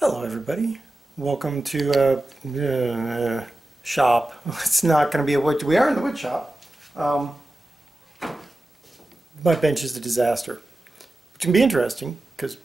Hello everybody. Welcome to uh, uh, shop. It's not going to be a wood. We are in the wood shop. Um, my bench is a disaster. Which can be interesting because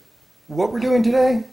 what we're doing today,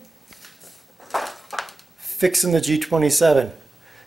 fixing the G27.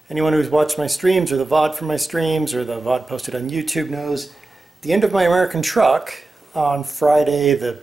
Anyone who's watched my streams or the VOD from my streams or the VOD posted on YouTube knows the end of my American truck on Friday the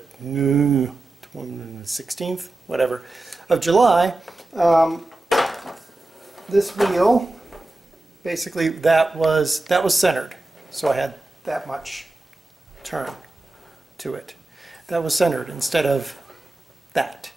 16th, whatever, of July, um, this wheel, basically that was, that was centered. So I had that much turn to it. That was centered instead of that.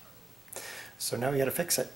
So now we gotta fix it.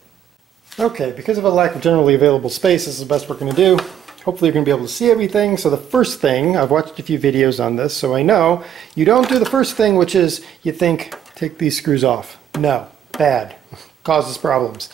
Okay, because of a lack of generally available space, this is the best we're gonna do. Hopefully you're going to be able to see everything. So the first thing, I've watched a few videos on this, so I know you don't do the first thing, which is you think, take these screws off. No, bad, causes problems.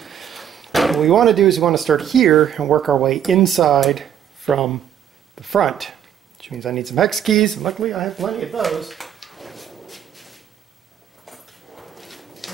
What we want to do is we want to start here and work our way inside from the front, which means I need some hex keys, and luckily I have plenty of those.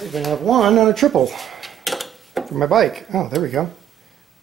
I even have one on a triple for my bike. Oh, there we go.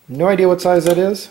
No idea what size that is.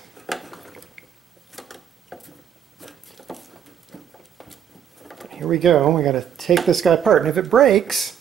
Here we go. We got to take this guy apart. And if it breaks,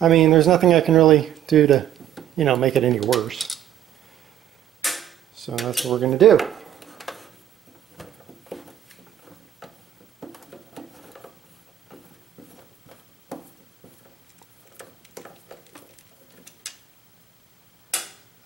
I mean, there's nothing I can really do to, you know, make it any worse. So that's what we're going to do.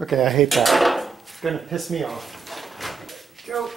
Okay, I hate that. It's going to piss me off. Go.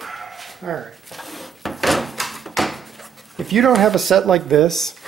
All right. If you don't have a set like this,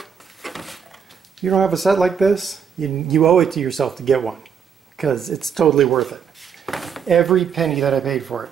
you don't have a set like this, you, you owe it to yourself to get one because it's totally worth it. Every penny that I paid for it.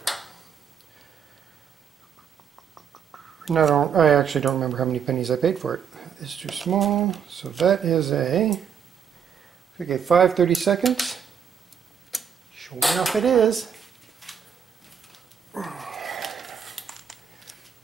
No, I, don't, I actually don't remember how many pennies I paid for it. It's too small, so that is a, okay, 530 seconds. Sure enough it is.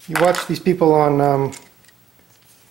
You watch these people on um,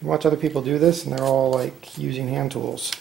watch other people do this and they're all like using hand tools.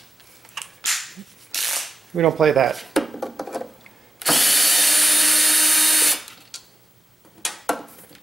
We don't play that.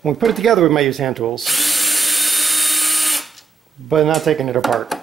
When we put it together we might use hand tools, but not taking it apart.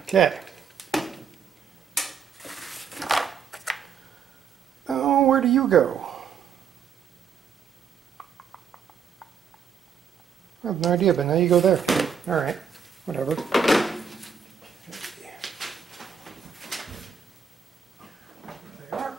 Okay. where do you go? I have no idea, but now you go there. All right, whatever. There they are.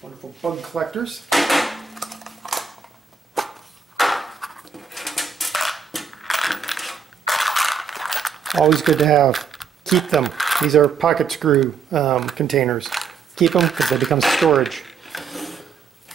Wonderful bug collectors. Always good to have. Keep them. These are pocket screw um, containers keep them because they become storage.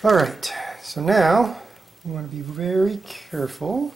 All right, so now we want to be very careful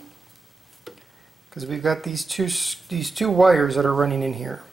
because we've got these two these two wires that are running in here.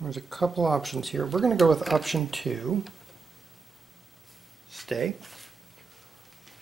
There's a couple options here. We're going to go with option two. Stay.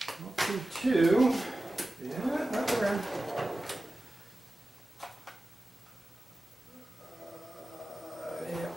Option two. Yeah, not around. Uh,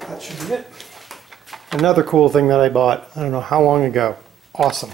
that should be it. Another cool thing that I bought, I don't know how long ago. Awesome.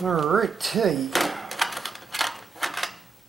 Alright,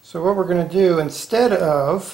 so what we're going to do instead of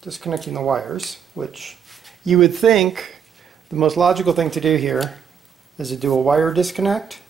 disconnecting the wires, which you would think the most logical thing to do here is to do a wire disconnect.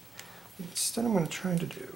Instead I'm going to try to do,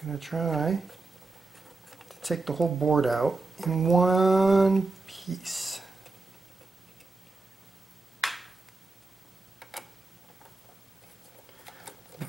I'm going to try to take the whole board out in one piece.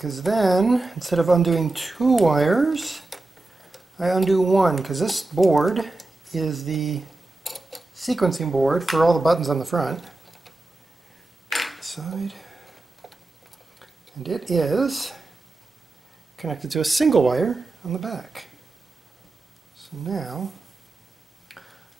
Because then, instead of undoing two wires, I undo one, because this board is the sequencing board for all the buttons on the front. Side. And it is connected to a single wire on the back. So now,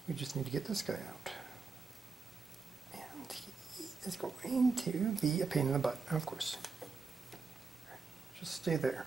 we just need to get this guy out. And he is going to be a pain in the butt, of course. Just stay there.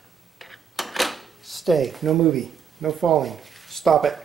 Stay, no movie, no falling. Stop it.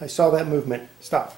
I saw that movement. Stop.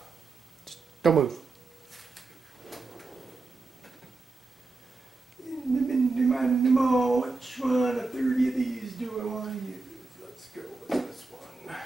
Just don't move. Which one of 30 of these do I want to use? Let's go with this one.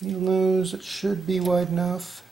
Needle nose, it should be wide enough.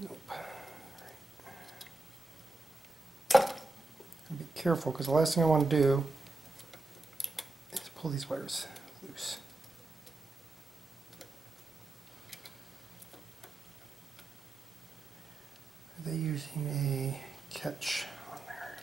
Nope. Be careful, because the last thing I want to do is pull these wires loose. Are they using a catch on there?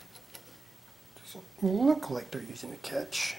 Doesn't look like they're using a catch.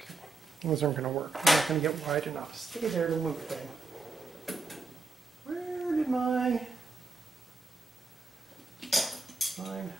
Okay, those aren't going to work. They're not going to get wide enough. Stay there to move thing. Where did my... Fine.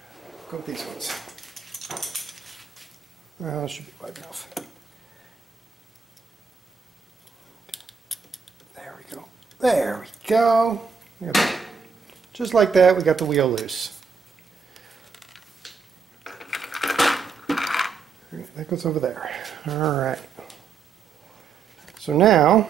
Go with these ones. Well, that should be wide enough. There we go. There we go. Yep. Just like that, we got the wheel loose. That goes over there. All right. So now,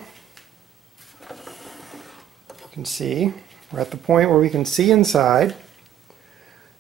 you can see, we're at the point where we can see inside.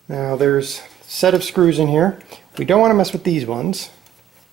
Now there's a set of screws in here. We don't want to mess with these ones,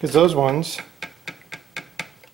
because those ones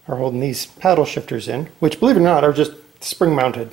are holding these paddle shifters in, which believe it or not are just spring mounted.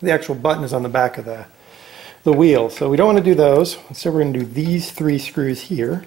The actual button is on the back of the, the wheel. So we don't want to do those. So we're going to do these three screws here.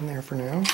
In there for now.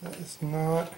That is not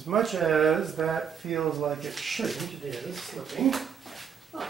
as much as that feels like it shouldn't, it is slipping. Oh,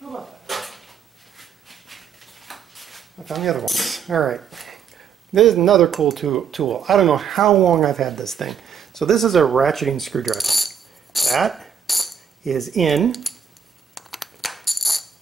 how about that? I found the other ones. All right. This is another cool tool. I don't know how long I've had this thing. So this is a ratcheting screwdriver. That is in,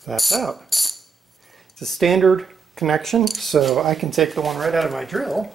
that's out. It's a standard connection, so I can take the one right out of my drill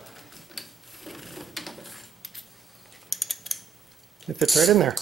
It fits right in there.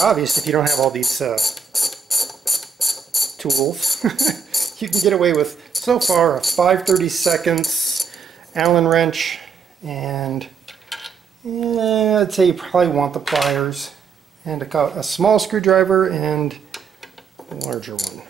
Obviously, if you don't have all these uh, tools, you can get away with, so far, a 5 30 seconds Allen wrench, and yeah, I'd say you probably want the pliers, and a, a small screwdriver, and a larger one.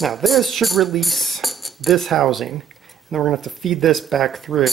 Now this should release this housing, and then we're going to have to feed this back through.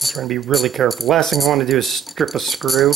I'm trying to be really careful. Last thing I want to do is strip a screw.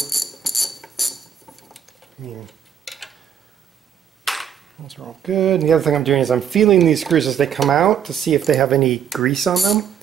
Those are all good. And the other thing I'm doing is I'm feeling these screws as they come out to see if they have any grease on them.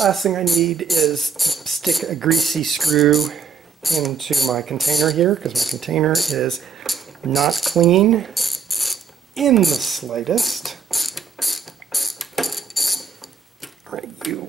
Last thing I need is to stick a greasy screw into my container here, because my container is not clean in the slightest. Right, you.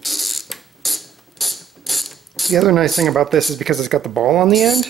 The other nice thing about this is because it's got the ball on the end,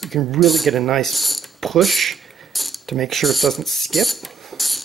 you can really get a nice push to make sure it doesn't skip,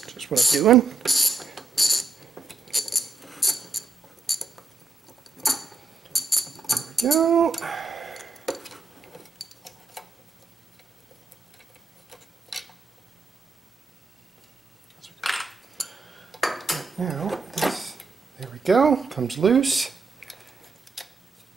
which is what I'm doing. Go. Now, this, there we go, comes loose.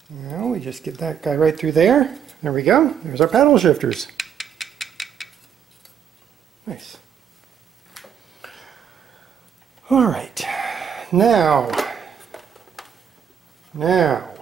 Now we just get that guy right through there. There we go, there's our paddle shifters. Nice. All right, now, now,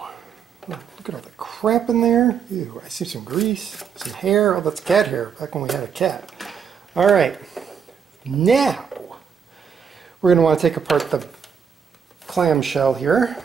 Look at all the crap in there. Ew, I see some grease, some hair. Oh, that's cat hair, back when we had a cat. All right, now we're going to want to take apart the clamshell here.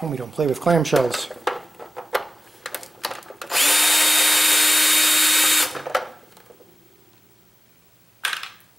Oh, we don't play with clamshells.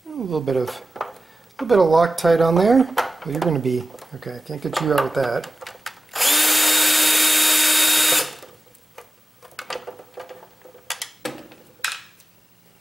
A little bit of a little bit of Loctite on there. Well, you're going to be okay. I can't get you out with that.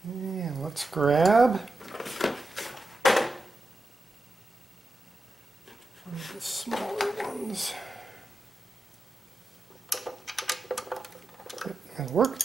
And let's grab one of the smaller ones. Yep, that'll work.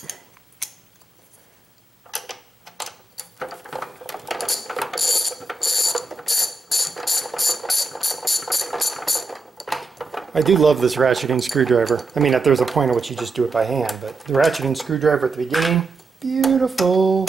I do love this ratcheting screwdriver. I mean, that there's a point at which you just do it by hand, but the ratcheting screwdriver at the beginning, beautiful.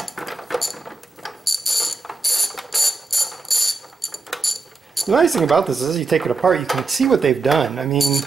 The nice thing about this is as you take it apart, you can see what they've done. I mean,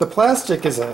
the plastic is a,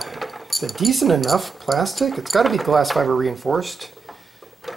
a decent enough plastic. It's got to be glass fiber reinforced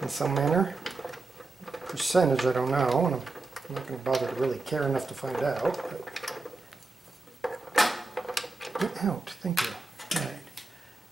in some manner. Percentage, I don't know, I'm not going to bother to really care enough to find out. But. Out, thank you. Right.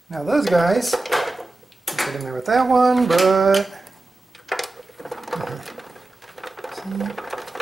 Now those guys, get in there with that one, but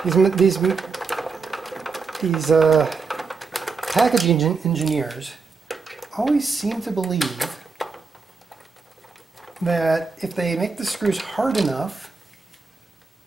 these these these uh, packaging engineers always seem to believe that if they make the screws hard enough,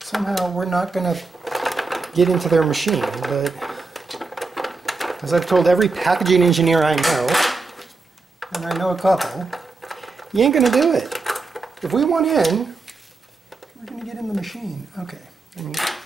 somehow we're not going to get into their machine. But as I've told every packaging engineer I know, and I know a couple, you ain't going to do it. If we want in, we're going to get in the machine. Okay,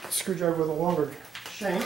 screwdriver with a longer shank.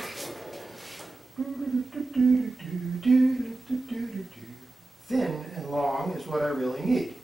Thin and long is what I really need.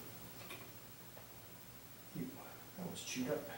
That was chewed up.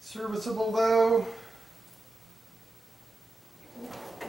Serviceable though.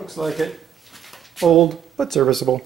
Looks like it. Old, but serviceable.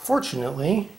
Fortunately,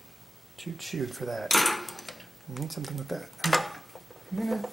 too chewed for that. I need something with that. I'm gonna,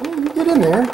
oh, you get in there.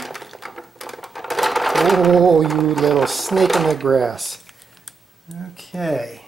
Oh, you little snake in the grass. Okay.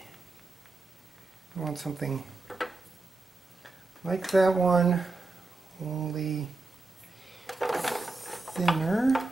I want something like that one, only thinner.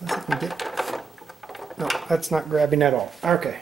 Let's see if we get, no, that's not grabbing at all. Okay.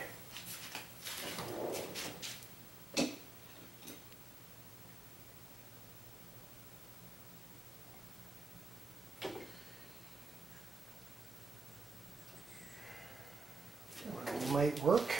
Might work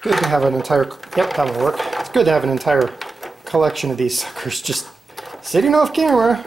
good to have an entire, yep, that will work. It's good to have an entire collection of these suckers just sitting off camera.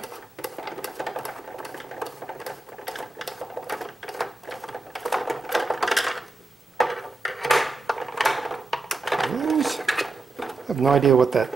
I have no idea what that,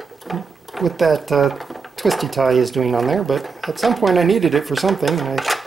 what that uh, twisty tie is doing on there, but at some point I needed it for something, and I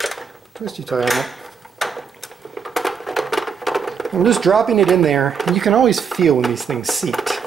twisty tie on it. I'm just dropping it in there, and you can always feel when these things seat. So,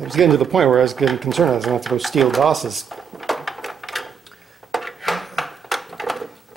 I was getting to the point where I was getting concerned I was going to have to go steal Doss's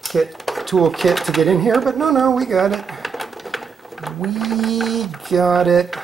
kit, tool kit to get in here, but no, no, we got it. We got it.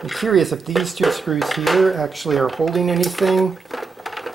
I'm curious if these two screws here actually are holding anything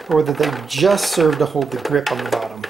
or that they just serve to hold the grip on the bottom.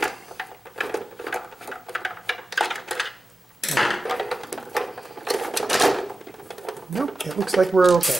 Nope, it looks like we're okay.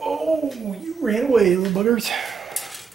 Oh, you ran away, little buggers.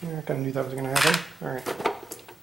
I kind of knew that was going to happen. All right.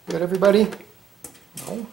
Good, everybody? No.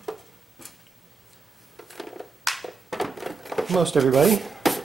Most everybody.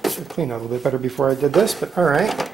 Should clean out a little bit better before I did this, but all right.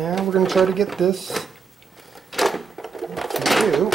Now we're going to try to get this to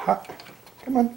Hot. Come on.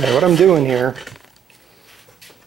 Now what I'm doing here,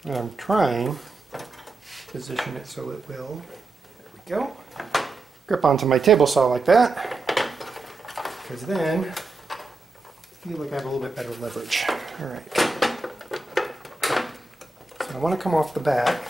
I'm trying to position it so it will grip onto my table saw like that, because then I feel like I have a little bit better leverage. All right. So I want to come off the back.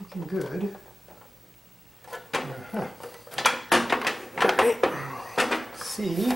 Looking good. Uh-huh. See,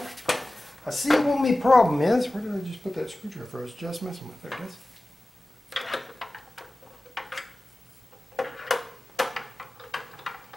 I see what my problem is. Where did I just put that screwdriver? I was just messing with it. There it is.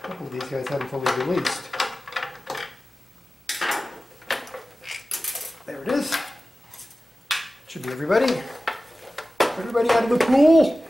A couple of these guys haven't fully released. There it is. Should be everybody. Everybody out of the pool.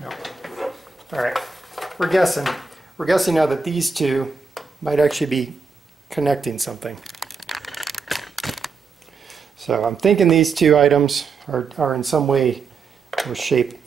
No. All right. We're guessing. We're guessing now that these two might actually be connecting something. So I'm thinking these two items are, are in some way or shape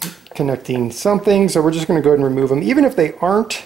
connecting something. So we're just going to go ahead and remove them. Even if they aren't,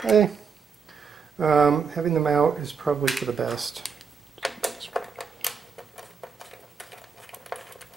hey, um, having them out is probably for the best.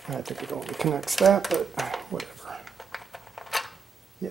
I think it only connects that, but whatever. Yeah.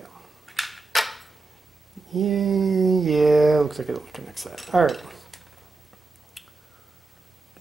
Yeah, yeah, looks like it only connects that. All right.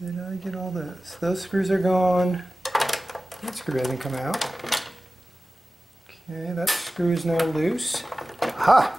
Did I get all this? Those screws are gone. That screw hasn't come out. Okay, that screw is now loose. Aha!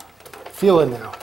Feel it now.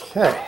Okay.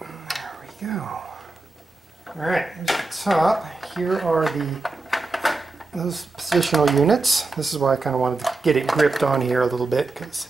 There we go. All right, here's the top. Here are the those positional units. This is why I kind of wanted to get it gripped on here a little bit because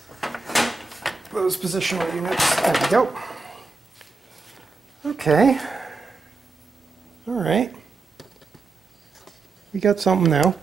those positional units. There we go. Okay. All right. We got something now.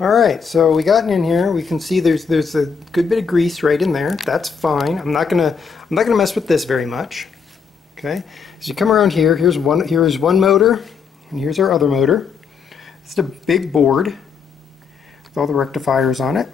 All right, so we gotten in here. We can see there's there's a good bit of grease right in there. That's fine. I'm not gonna I'm not gonna mess with this very much. Okay. As you come around here, here's one here's one motor, and here's our other motor. It's a big board with all the rectifiers on it.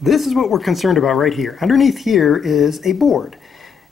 This is what we're concerned about right here. Underneath here is a board,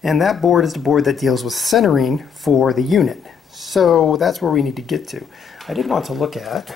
and that board is the board that deals with centering for the unit. So that's where we need to get to. I did want to look at.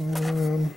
Um,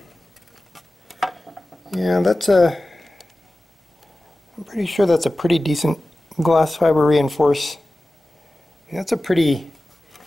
yeah, that's a. I'm pretty sure that's a pretty decent glass fiber reinforced. That's a pretty.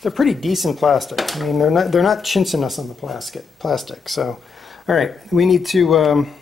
They're pretty decent plastic. I mean, they're not they're not chintzing us on the plastic. Plastic. So, all right, we need to um,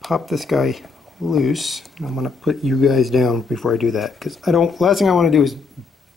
pop this guy loose. I'm going to put you guys down before I do that because I don't. Last thing I want to do is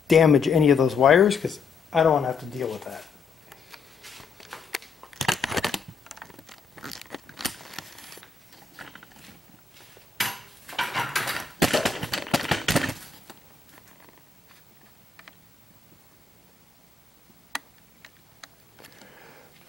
damage any of those wires because I don't want to have to deal with that.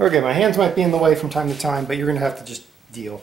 Okay, my hands might be in the way from time to time, but you're going to have to just deal.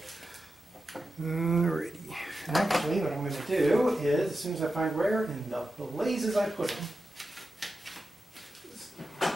Mm, Alrighty. Actually, what I'm going to do is, as soon as I find where in the blazes I put them,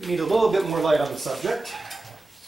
we need a little bit more light on the subject.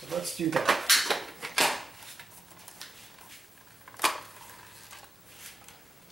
So let's do that.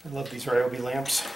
I love these Ryobi lamps.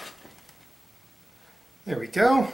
There we go.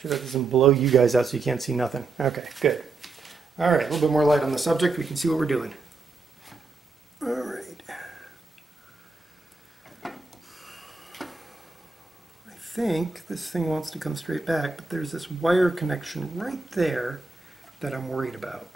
Sure that doesn't blow you guys out so you can't see nothing. Okay, good. All right, a little bit more light on the subject. We can see what we're doing. All right. I think this thing wants to come straight back, but there's this wire connection right there that I'm worried about.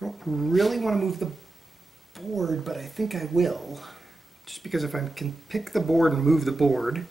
I don't really want to move the board, but I think I will. Just because if I can pick the board and move the board,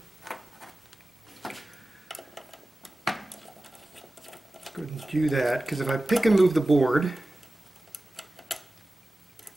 go ahead do that, because if I pick and move the board,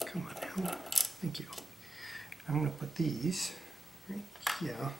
come on now, thank you. I'm going to put these right here.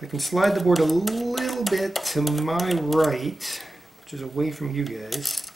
I can slide the board a little bit to my right, which is away from you guys.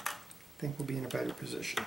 I think we'll be in a better position.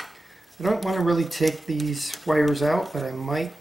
I don't want to really take these wires out, but I might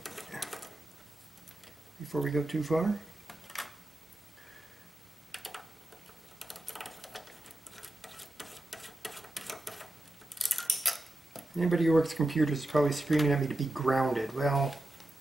before we go too far. Anybody who works computers is probably screaming at me to be grounded. Well,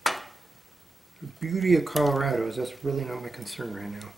the beauty of Colorado is that's really not my concern right now.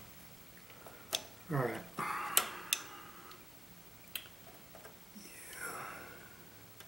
All right. Yeah.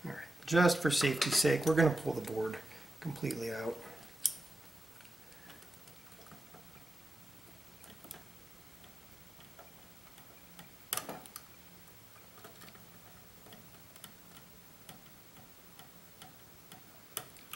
All right. Just for safety's sake, we're going to pull the board completely out.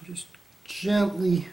Just gently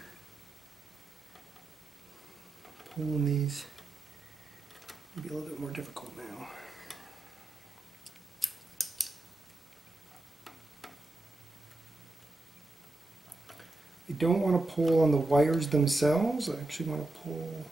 pulling these. Be a little bit more difficult now. I don't want to pull on the wires themselves. I actually want to pull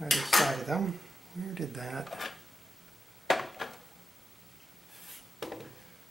either side of them. Where did that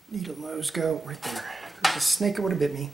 needle nose go? Right there. There's a snake, it would have bit me.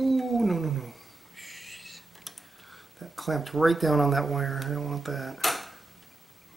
Ooh, no, no, no. Jeez. That clamped right down on that wire. I don't want that.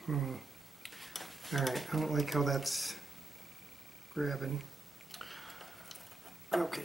Hmm. Alright, I don't like how that's grabbing. Okay.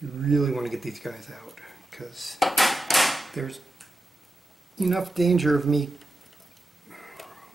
You really want to get these guys out because there's enough danger of me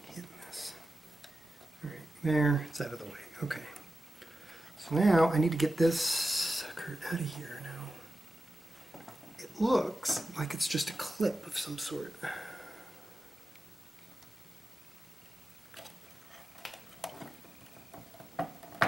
hitting this. Alright, there, it's out of the way. Okay. So now I need to get this sucker out of here now. It looks like it's just a clip of some sort.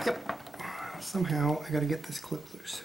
Yep. Somehow I gotta get this clip loose.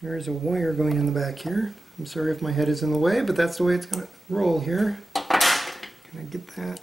There's a wire going in the back here. I'm sorry if my head is in the way, but that's the way it's to roll here. Can I get that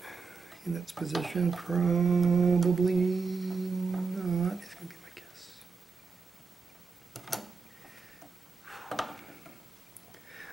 in its position? Probably not. It's going to be my guess.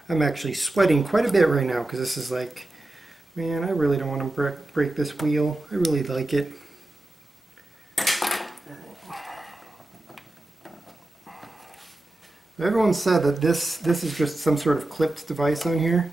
I'm actually sweating quite a bit right now because this is like, man, I really don't want to break, break this wheel. I really like it. Everyone said that this this is just some sort of clipped device on here.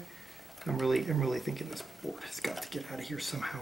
I'm really I'm really thinking this board has got to get out of here somehow.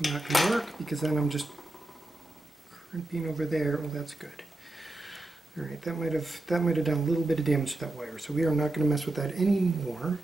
Not going to work because then I'm just crimping over there. Oh, that's good. All right, that might have that might have done a little bit of damage to that wire, so we are not going to mess with that anymore.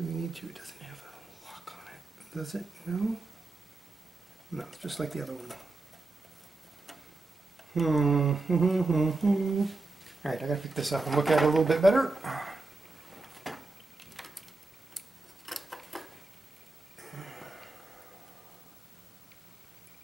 We need to. It doesn't have a lock on it, does it? No. No, it's just like the other one. Hmm. hmm, hmm, hmm. All right, I got to pick this up and look at it a little bit better.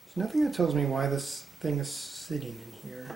There's nothing that tells me why this thing is sitting in here.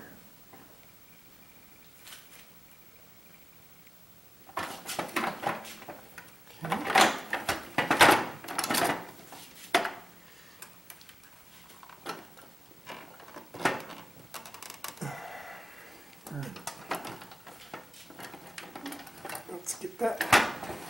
Let's get that.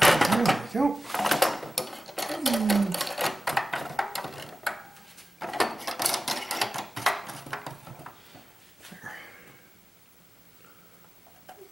There we go.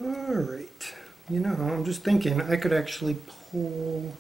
All right. You know, I'm thinking I could actually pull.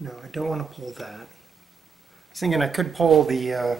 No, I don't want to pull that. I was thinking I could pull the uh,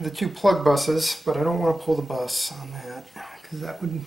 the two plug buses, but I don't want to pull the bus on that because that would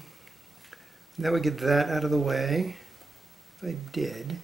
that would get that out of the way. If I did,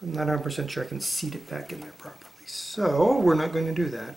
I'm not 100% sure I can seat it back in there properly. So we're not going to do that.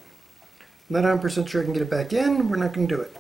I'm not 100% sure I can get it back in. We're not going to do it.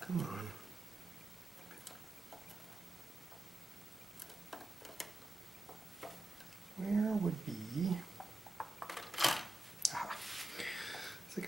Come on. Where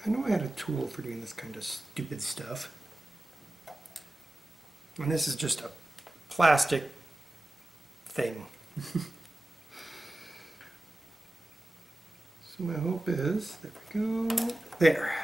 I know I had a tool for doing this kind of stupid stuff. And this is just a plastic thing. so my hope is, there we go, there.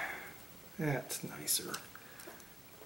That's nicer.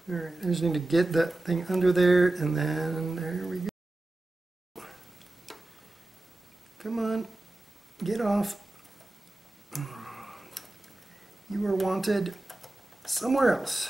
All right, I just need to get that thing under there and then there we go. Come on, get off. You are wanted somewhere else.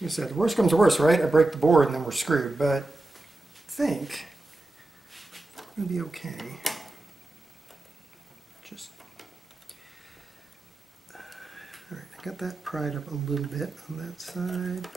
Like I said, the worst comes to worst, right? I break the board and then we're screwed, but I think it'll be okay. Just, all right, I got that pried up a little bit on that side.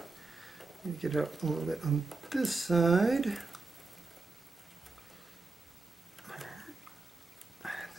Maybe get it up a little bit on this side.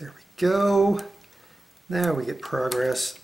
There we go. Now we get progress.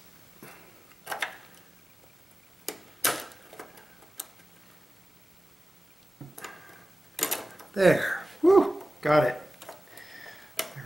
There. Woo! Got it.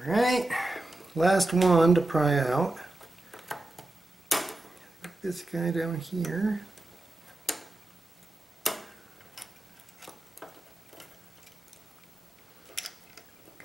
All right. Last one to pry out. This guy down here.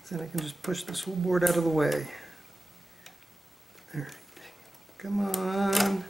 Then I can just push this whole board out of the way. All right. Come on.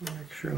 Make sure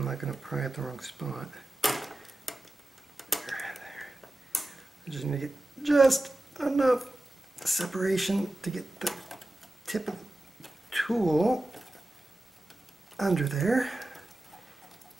Pry at the wrong spot. There, there. I just need to get just enough separation to get the tip of the tool under there.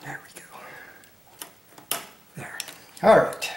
There we go. There. All right.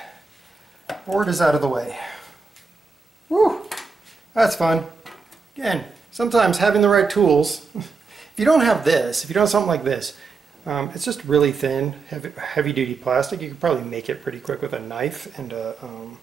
Board is out of the way. Woo! That's fun. Again, sometimes having the right tools, if you don't have this, if you don't have something like this, um, it's just really thin, heavy, heavy duty plastic. You could probably make it pretty quick with a knife and a um,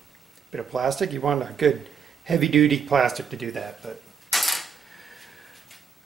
bit of plastic. You want a good heavy duty plastic to do that, but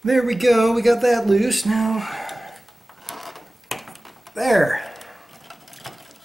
there we go. We got that loose now. There.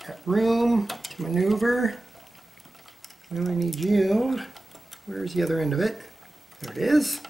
Got room to maneuver. I only need you. Where's the other end of it? There it is.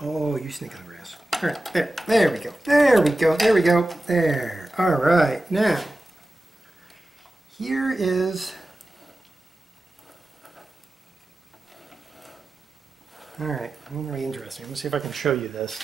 Oh, you snake on the grass. All right, there, there we go. There we go, there we go, there. All right, now, here is, all right, I'm really interesting. Let me see if I can show you this.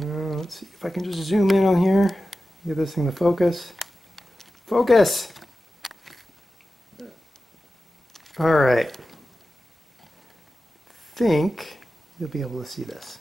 Uh, let's see if I can just zoom in on here, get this thing to focus. Focus! All right think you'll be able to see this.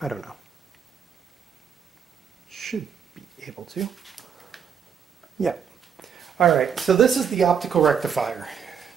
I don't know. Should be able to. Yeah. All right, so this is the optical rectifier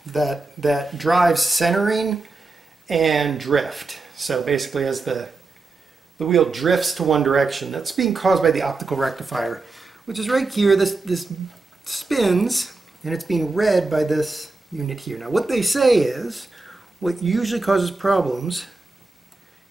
that, that drives centering and drift. So basically as the, the wheel drifts to one direction, that's being caused by the optical rectifier, which is right here. This, this spins and it's being read by this unit here. Now what they say is what usually causes problems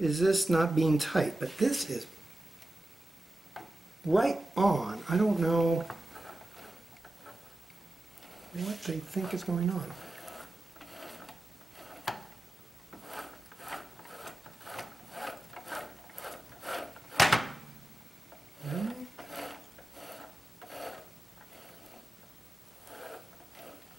is this not being tight, but this is right on. I don't know what they think is going on.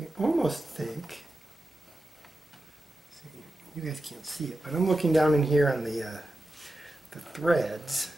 I almost think you guys can't see it, but I'm looking down in here on the, uh, the threads,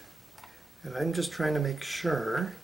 and I'm just trying to make sure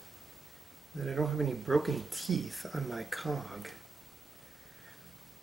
that I don't have any broken teeth on my cog.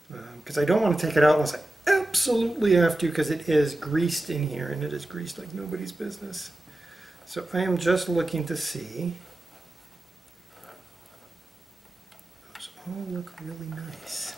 Because um, I don't want to take it out unless I absolutely have to, because it is greased in here, and it is greased like nobody's business. So I am just looking to see. Those all look really nice.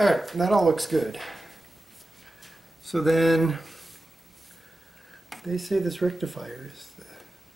All right, that all looks good. So then, they say this rectifier is the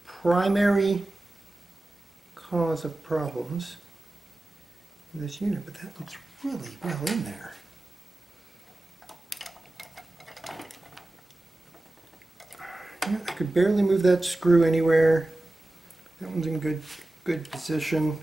primary cause of problems in this unit, but that looks really well in there. I could barely move that screw anywhere. That one's in good, good position.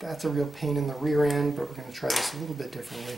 That's a real pain in the rear end, but we're going to try this a little bit differently.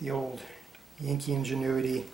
The old Yankee Ingenuity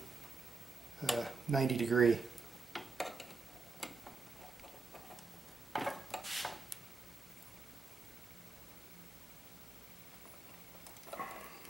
uh, 90 degree.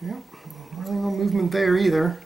Yep, really no movement there either.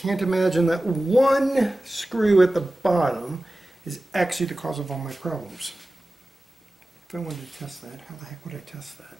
Can't imagine that one screw at the bottom is actually the cause of all my problems. If I wanted to test that, how the heck would I test that?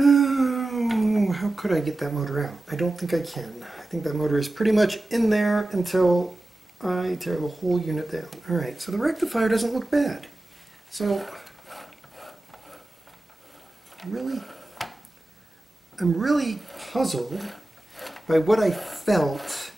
Oh, how could I get that motor out? I don't think I can. I think that motor is pretty much in there until I tear the whole unit down. Alright, so the rectifier doesn't look bad. So, really, I'm really puzzled by what I felt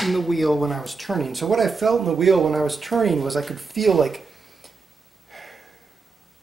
in the wheel when I was turning. So what I felt in the wheel when I was turning was I could feel like,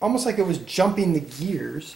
almost like it was jumping the gears.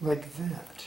Like that.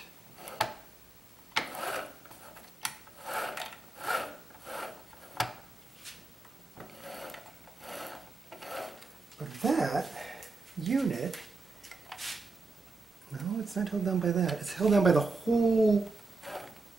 But that unit, it's not held down by that. It's held down by the whole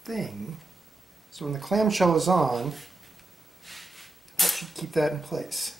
thing. So when the clamshell is on, that should keep that in place.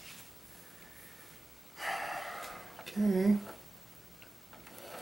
Okay.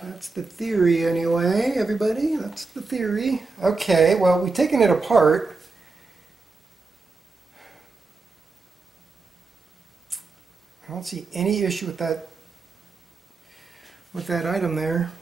That's the theory anyway, everybody. That's the theory. Okay, well, we've taken it apart. I don't see any issue with that with that item there.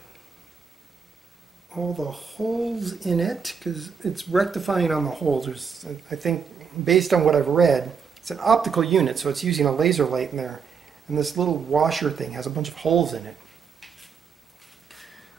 All the holes in it, because it's rectifying on the holes. There's, I think, based on what I've read, it's an optical unit, so it's using a laser light in there. And this little washer thing has a bunch of holes in it.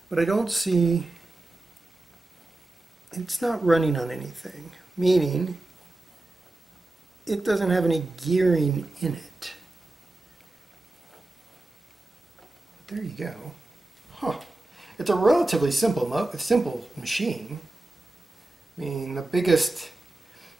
But I don't see, it's not running on anything, meaning it doesn't have any gearing in it. There you go. Huh. It's a relatively simple simple machine. I mean, the biggest,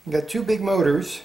you got two big motors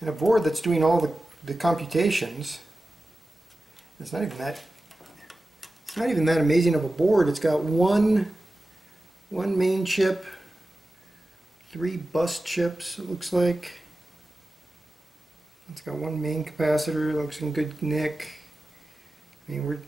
and a board that's doing all the, the computations. It's not even that, it's not even that amazing of a board. It's got one, one main chip, three bus chips, it looks like. It's got one main capacitor, it looks in good nick. I mean, we're,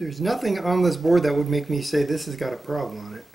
there's nothing on this board that would make me say this has got a problem on it.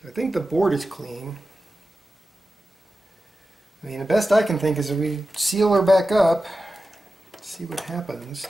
So I think the board is clean. I mean, the best I can think is if we seal her back up, see what happens.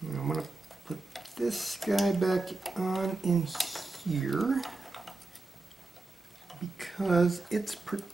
I'm going to put this guy back on in here because it's protecting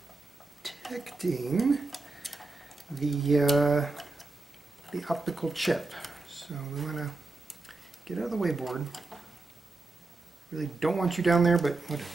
the uh, the optical chip. So we want to get out of the way board. Really don't want you down there, but whatever.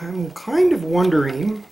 I'm kind of wondering,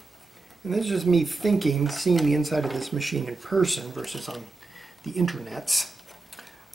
and this is just me thinking, seeing the inside of this machine in person versus on the internets.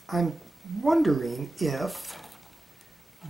I'm wondering if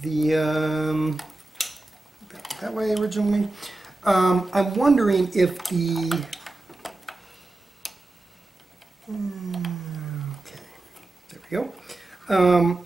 the, um, that way originally, um, I'm wondering if the, okay, there we go. Um,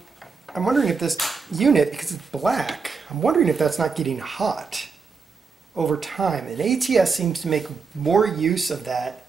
I'm wondering if this unit, because it's black, I'm wondering if that's not getting hot over time. And ATS seems to make more use of that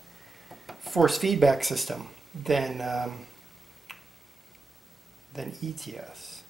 force feedback system than, um, than ETS.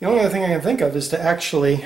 The only other thing I can think of is to actually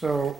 So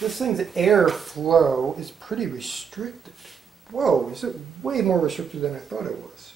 this thing's air flow is pretty restricted. Whoa, is it way more restricted than I thought it was?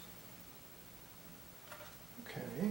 Okay.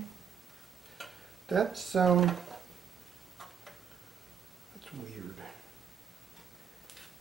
That's, um, that's weird.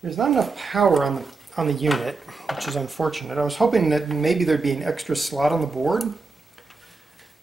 There's not enough power on the, on the unit, which is unfortunate. I was hoping that maybe there'd be an extra slot on the board.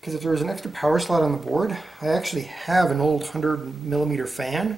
Because if there was an extra power slot on the board, I actually have an old 100 millimeter fan.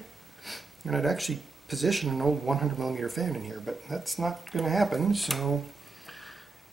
And I'd actually position an old 100 millimeter fan in here, but that's not going to happen, so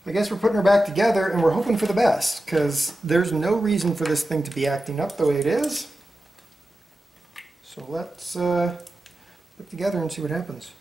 I guess we're putting her back together and we're hoping for the best, because there's no reason for this thing to be acting up the way it is. So let's uh, put together and see what happens.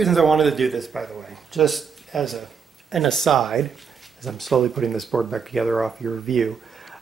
Reasons I wanted to do this, by the way, just as a, an aside, as I'm slowly putting this board back together off your view,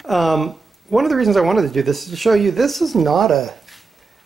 um, one of the reasons I wanted to do this is to show you this is not a,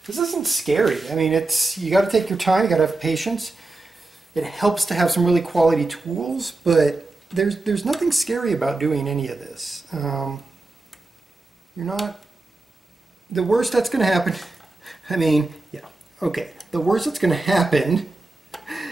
this isn't scary. I mean, it's, you gotta take your time, you gotta have patience. It helps to have some really quality tools, but there's, there's nothing scary about doing any of this. Um, you're not, the worst that's gonna happen, I mean, yeah, okay, the worst that's gonna happen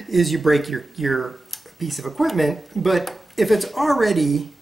is you break your, your piece of equipment, but if it's already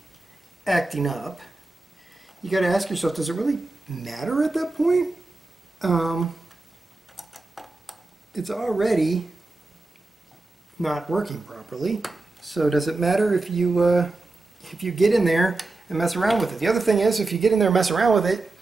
acting up, you got to ask yourself, does it really matter at that point? Um, it's already not working properly, so does it matter if you uh, if you get in there and mess around with it? The other thing is, if you get in there and mess around with it,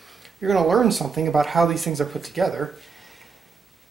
you're going to learn something about how these things are put together.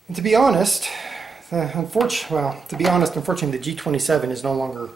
And to be honest, uh, unfortunately, well, to be honest, unfortunately, the G27 is no longer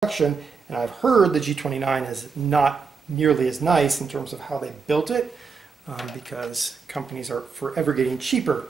production, and I've heard the G29 is not nearly as nice in terms of how they built it, um, because companies are forever getting cheaper.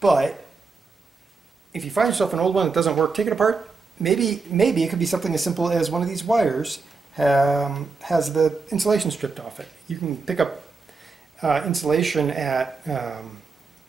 But if you find yourself an old one that doesn't work, take it apart. Maybe, maybe it could be something as simple as one of these wires um, has the insulation stripped off it. You can pick up uh, insulation at um,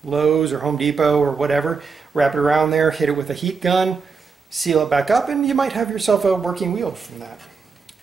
Lowe's or Home Depot or whatever, wrap it around there, hit it with a heat gun, seal it back up, and you might have yourself a working wheel from that.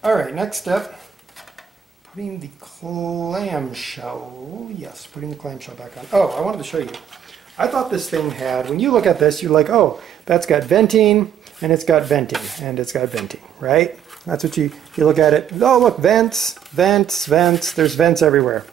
All right, next step, putting the clamshell, yes, putting the clamshell back on. Oh, I wanted to show you. I thought this thing had, when you look at this, you're like, oh, that's got venting, and it's got venting, and it's got venting, right? That's what you, you look at it, oh, look, vents, vents, vents, there's vents everywhere.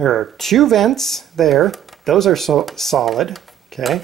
There are two vents there. Those are so solid, okay?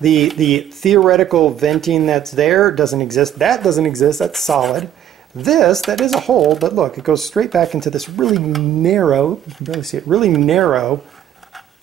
The, the theoretical venting that's there doesn't exist. That doesn't exist, that's solid. This, that is a hole, but look, it goes straight back into this really narrow, you can barely see it, really narrow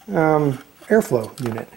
um, airflow unit.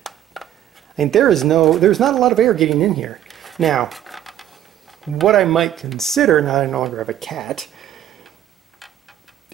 And there is no, there's not a lot of air getting in here. Now, what I might consider, now I no longer have a cat,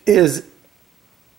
is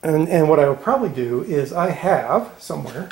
and, and what I will probably do is I have somewhere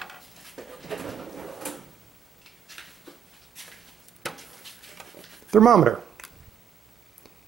thermometer.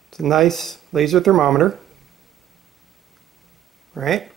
It's a nice laser thermometer, right?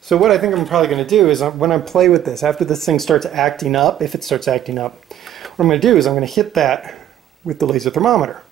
So what I think I'm probably going to do is uh, when I play with this, after this thing starts acting up, if it starts acting up, what I'm going to do is I'm going to hit that with the laser thermometer.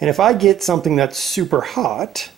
And if I get something that's super hot,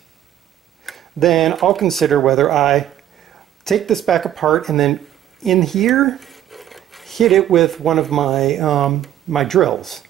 then I'll consider whether I take this back apart and then in here hit it with one of my um, my drills.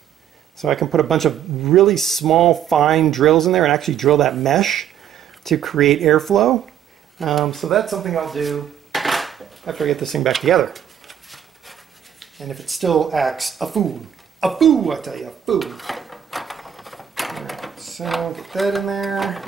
So I can put a bunch of really small fine drills in there and actually drill that mesh to create airflow. Um, so that's something I'll do after I get this thing back together. And if it still acts a fool, a fool, I tell you, a fool. Alright, so get that in there,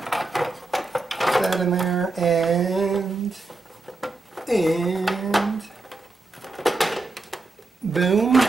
that in there, and, and, boom,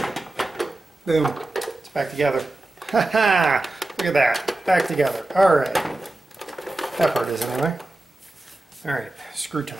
boom, it's back together. Ha ha, look at that, back together, alright. That part is anyway. Alright, screw time.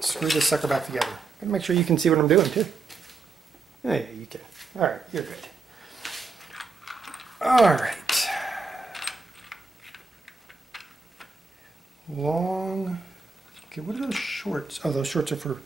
Screw this sucker back together. Gotta make sure you can see what I'm doing too. Yeah, you can. Alright, you're good. Alright. Long. Okay, what are those shorts? Oh, those shorts are for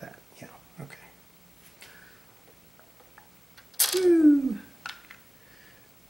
that. Yeah, okay. Woo.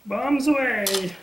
Bombs away.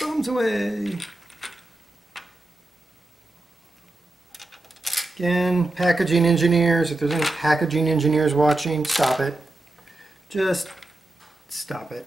Bombs away. Again, packaging engineers, if there's any packaging engineers watching, stop it. Just stop it.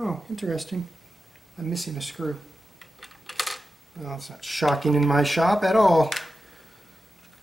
Oh, interesting. I'm missing a screw. Well, it's not shocking in my shop at all.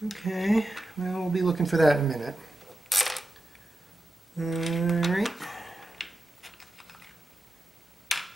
Okay, well, we'll be looking for that in a minute. Alright.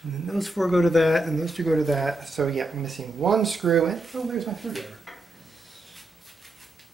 And then those four go to that, and those two go to that. So yeah, I'm missing one screw, and oh, there's my screwdriver.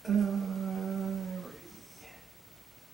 Uh,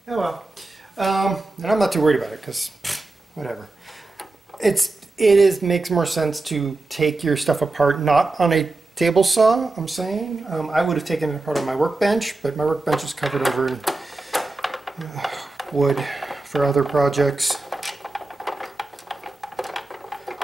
oh well. Um, and I'm not too worried about it because whatever. It's it is makes more sense to take your stuff apart not on a table saw. I'm saying um, I would have taken it apart on my workbench, but my workbench is covered over in uh, wood for other projects.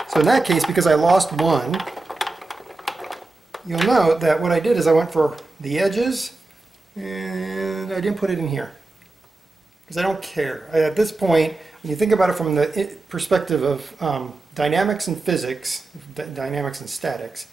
So in that case, because I lost one, you'll note that what I did is I went for the edges and I didn't put it in here because I don't care. I, at this point, when you think about it from the perspective of um, dynamics and physics, dynamics and statics,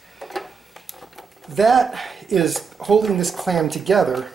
that is holding this clam together,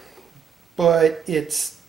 but it's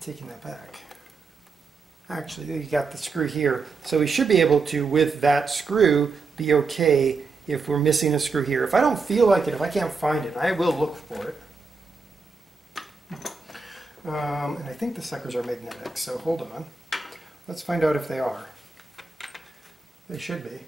taking that back. Actually, you got the screw here, so we should be able to, with that screw, be okay if we're missing a screw here. If I don't feel like it, if I can't find it, I will look for it. Um, and I think the suckers are magnetic, so hold on. Let's find out if they are. They should be.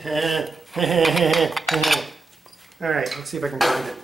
All right, let's see if I can find it.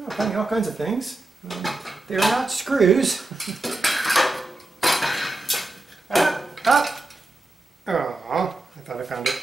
Oh, finding all kinds of things. Um, they are not screws. ah, ah. Oh, I thought I found it.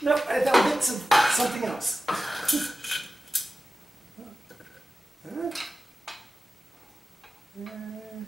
Nope, I found bits of something else.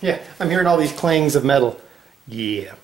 yeah, I'm hearing all these clangs of metal. Yeah.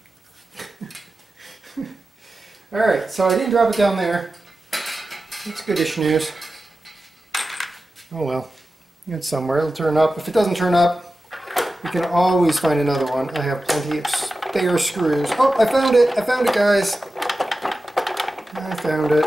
all right, so I didn't drop it down there. That's goodish news. Oh well, it's somewhere. It'll turn up. If it doesn't turn up, we can always find another one. I have plenty of spare screws. Oh, I found it! I found it, guys! I found it.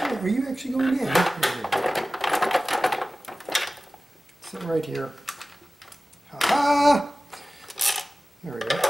Oh, are you actually going in? Sit right here. Ha-ha! There we go.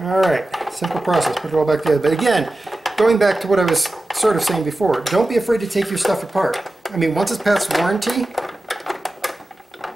Alright, simple process. Put it all back together. But again, going back to what I was sort of saying before, don't be afraid to take your stuff apart. I mean, once it's past warranty,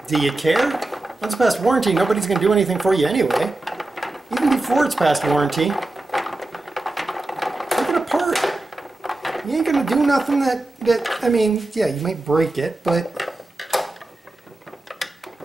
do you care? Once past warranty, nobody's going to do anything for you anyway. Even before it's past warranty, take it apart. You ain't going to do nothing that, that, I mean, yeah, you might break it, but,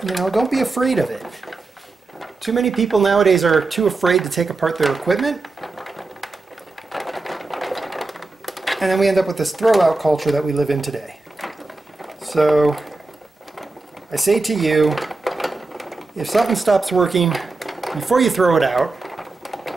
you know, don't be afraid of it. Too many people nowadays are too afraid to take apart their equipment. And then we end up with this throw-out culture that we live in today. So, I say to you, if something stops working, before you throw it out,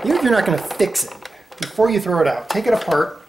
even if you're not going to fix it, before you throw it out, take it apart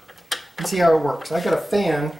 and see how it works. I got a fan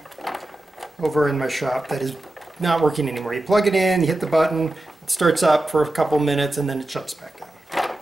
over in my shop that is not working anymore. You plug it in, you hit the button, It starts up for a couple minutes and then it shuts back down.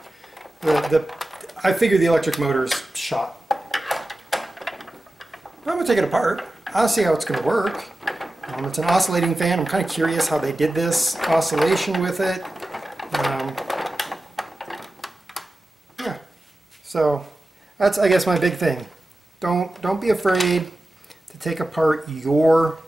The, the, I figure the electric motor's shot. I'm gonna take it apart. I'll see how it's gonna work. Um, it's an oscillating fan. I'm kind of curious how they did this oscillation with it. Um, yeah. So that's, I guess, my big thing. Don't don't be afraid to take apart your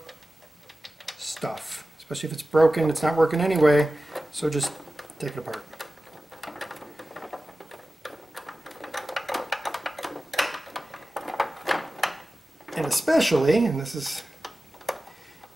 stuff, especially if it's broken. It's not working anyway. So just take it apart. And especially, and this is,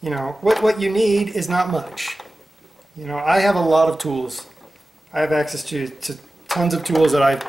you know, what, what you need is not much. You know, I have a lot of tools. I have access to, to tons of tools that I've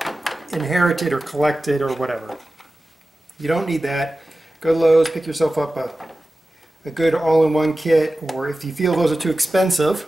inherited or collected or whatever. You don't need that. Go to Lowe's, pick yourself up a, a good all-in-one kit, or if you feel those are too expensive,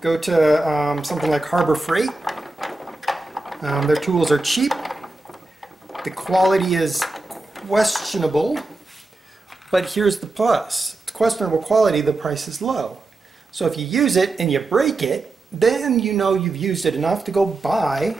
go to um, something like Harbor Freight. Um, their tools are cheap. The quality is questionable, but here's the plus. It's questionable quality, the price is low. So if you use it and you break it, then you know you've used it enough to go buy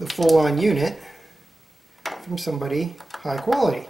the full-on unit from somebody high quality.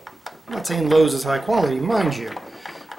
I'm not saying Lowe's is high quality, mind you.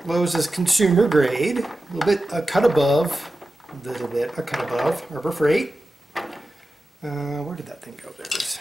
Lowe's is consumer grade, a little bit a cut above, a little bit a cut above Harbor Freight. Uh, where did that thing go? There it is.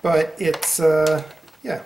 But it's, uh, yeah,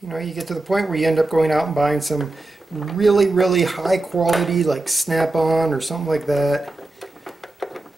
you know, you get to the point where you end up going out and buying some really, really high quality, like Snap-on or something like that.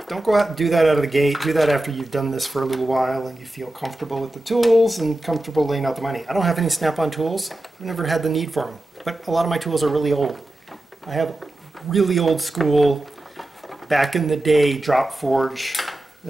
Don't go out and do that out of the gate. Do that after you've done this for a little while and you feel comfortable with the tools and comfortable laying out the money. I don't have any Snap-on tools. I've never had the need for them. But a lot of my tools are really old. I have really old school, back in the day, drop forge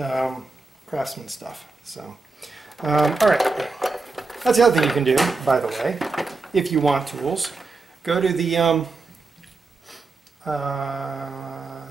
um, craftsman stuff. So. Um, all right, that's the other thing you can do, by the way, if you want tools. Go to the um, uh,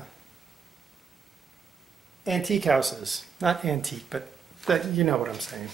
antique houses, not antique, but that you know what I'm saying.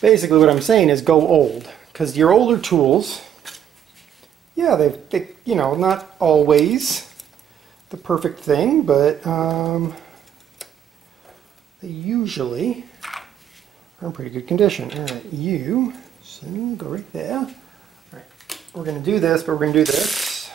Basically, what I'm saying is go old, because your older tools yeah, they, they, you know, not always the perfect thing, but um, they usually are in pretty good condition. All right, you, so go right there. All right, we're going to do this, but we're going to do this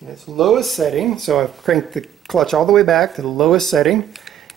its lowest setting. So I've cranked the clutch all the way back to the lowest setting,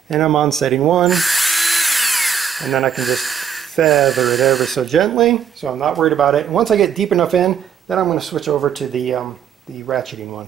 and I'm on setting one, and then I can just feather it ever so gently, so I'm not worried about it. And once I get deep enough in, then I'm going to switch over to the, um, the ratcheting one.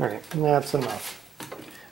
Alright, that's enough.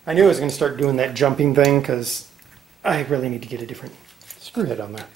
I knew I was going to start doing that jumping thing because I really need to get a different screw head on there.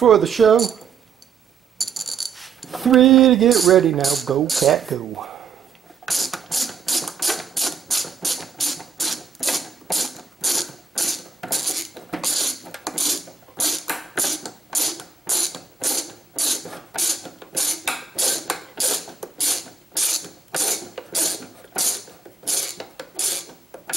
For the show. Three to get ready now. Go, cat, go.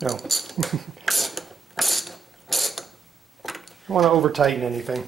No. I don't want to over tighten anything.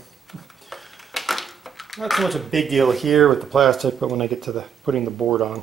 Not so much a big deal here with the plastic, but when I get to the putting the board on.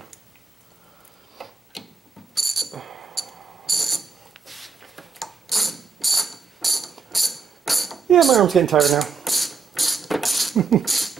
Yeah, my arm's getting tired now.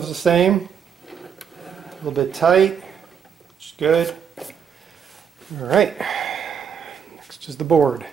feels the same. A little bit tight, which is good. All right. Next is the board.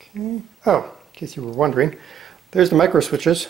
Okay. Oh, in case you were wondering, there's the micro switches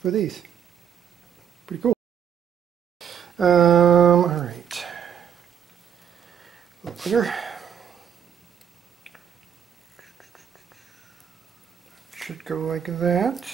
for these. Pretty cool. Um, all right. A little bigger. Should go like that.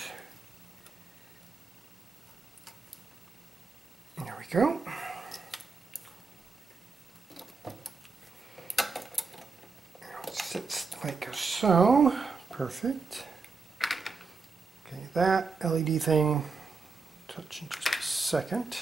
There we go. Sits like so. Perfect. Okay, that LED thing, touch in just a second.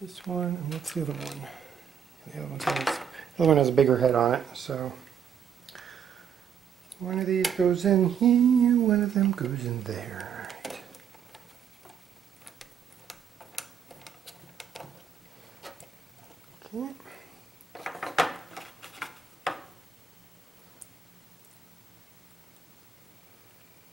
This one, and what's the other one? The other, the other one has a bigger head on it, so. One of these goes in here, one of them goes in there.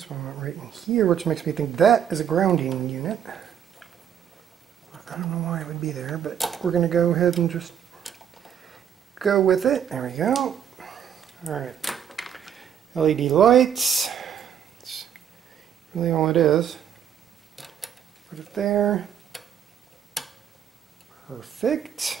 This one went right in here, which makes me think that is a grounding unit. I don't know why it would be there, but we're going to go ahead and just go with it. There we go. All right. LED lights. That's really all it is. Put it there. Perfect.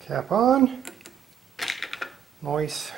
Cap on. Noise.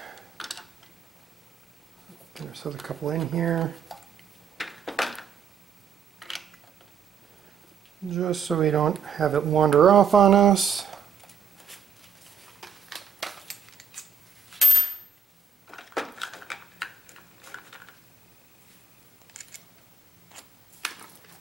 There's a couple in here. Just so we don't have it wander off on us.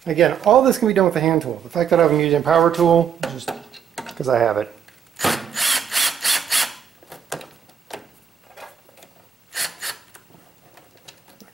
Again, all this can be done with a hand tool. The fact that I'm using a power tool, just because I have it.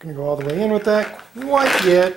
Going to go all the way in with that quite yet.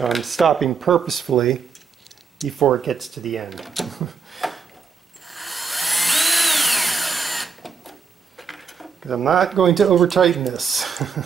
So I'm stopping purposefully before it gets to the end. Because I'm not going to over tighten this.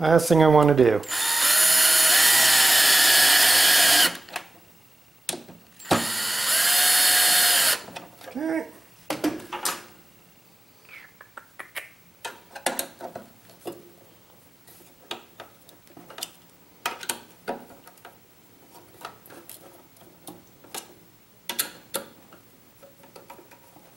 Last thing I want to do.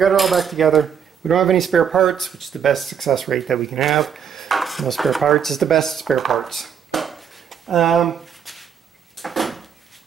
Got it all back together. We don't have any spare parts, which is the best success rate that we can have. No spare parts is the best spare parts. Um,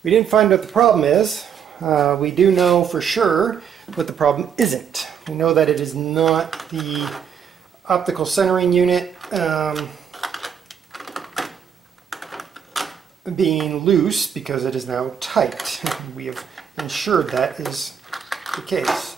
we didn't find what the problem is. Uh, we do know for sure what the problem isn't. We know that it is not the optical centering unit um, being loose because it is now tight. we have ensured that is the case.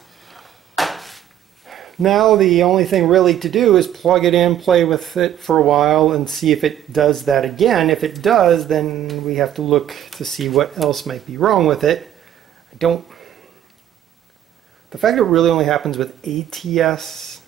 Now the only thing really to do is plug it in, play with it for a while and see if it does that again. If it does, then we have to look to see what else might be wrong with it. I don't... The fact that it really only happens with ATS,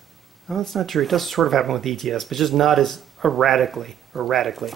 well that's not true. It does sort of happen with ETS, but just not as erratically, erratically.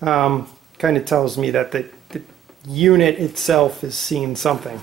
Um, kind of tells me that the, the unit itself is seeing something.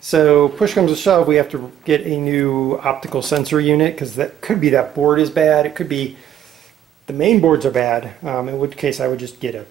So push comes to shove, we have to get a new optical sensor unit because that could be that board is bad. It could be the main boards are bad, um, in which case I would just get a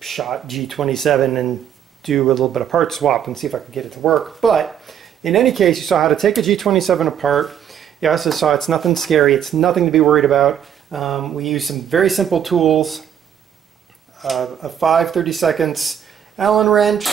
shot G27 and do a little bit of part swap and see if I can get it to work. But in any case, you saw how to take a G27 apart. You also saw it's nothing scary. It's nothing to be worried about. Um, we use some very simple tools. Uh, a 5 30 seconds Allen wrench,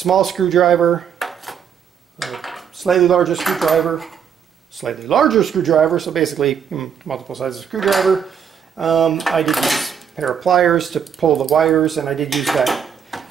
small screwdriver, a slightly larger screwdriver, slightly larger screwdriver, so basically mm, multiple sizes of screwdriver. Um, I did use a pair of pliers to pull the wires, and I did use that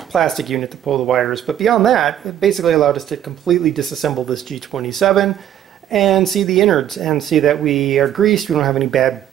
plastic unit to pull the wires. But beyond that, it basically allowed us to completely disassemble this G27 and see the innards and see that we are greased, we don't have any bad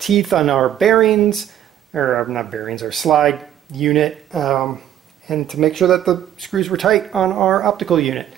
teeth on our bearings, or uh, not bearings, our slide unit, um, and to make sure that the screws were tight on our optical unit.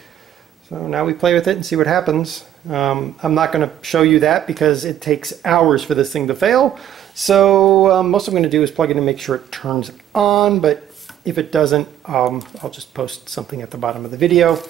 So now we play with it and see what happens. Um, I'm not going to show you that because it takes hours for this thing to fail. So um, most I'm going to do is plug it and make sure it turns on, but if it doesn't, um, I'll just post something at the bottom of the video.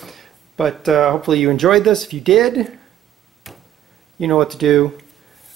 But uh, hopefully you enjoyed this. If you did, you know what to do.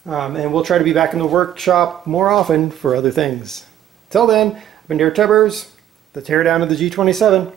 Um, and we'll try to be back in the workshop more often for other things. Till then, I've been DerTebbers, the teardown of the G27.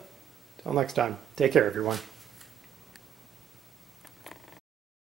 Till next time, take care everyone.